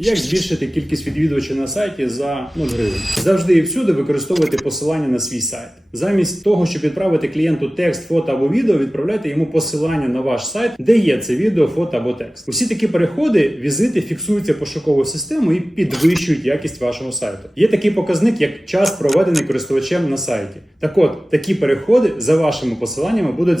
Як збільшити кількість відвідувачів на сайті за 0 гривень? Завжди і всюди використовуйте посилання на свій сайт. Замість того, щоб відправити клієнту текст, фото або відео, відправляйте йому посилання на ваш сайт, де є це відео, фото або текст. Усі такі переходи, візити фіксуються пошуковою системою і підвищують якість вашого сайту. Є такий показник, як час проведений користувачем на сайті. Так от, такі переходи за вашими посиланнями будуть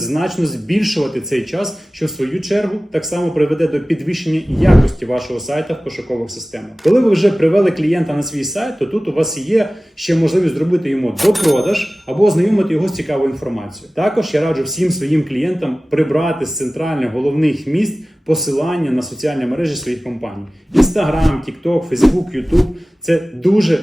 значно збільшувати цей час, що в свою чергу так само приведе до підвищення якості вашого сайта в пошукових системах. Коли ви вже привели клієнта на свій сайт, то тут у вас є ще можливість зробити йому допродаж або ознайомити його з цікавою інформацією. Також я раджу всім своїм клієнтам прибрати з центральних головних місць посилання на соціальні мережі своїх компаній: Instagram, TikTok, Facebook, YouTube. Це дуже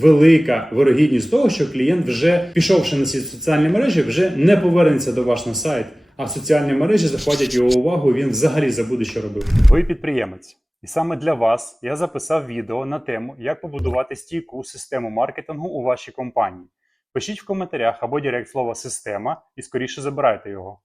велика вирогідність того, що клієнт, вже пішовши на ці соціальні мережі, вже не повернеться до вас на сайт. А соціальні мережі захватять його увагу, він взагалі забуде, що робив. Ви підприємець, і саме для вас я записав відео на тему, як побудувати стійку систему маркетингу у вашій компанії. Пишіть в коментарях або директ слово система і скоріше забирайте його.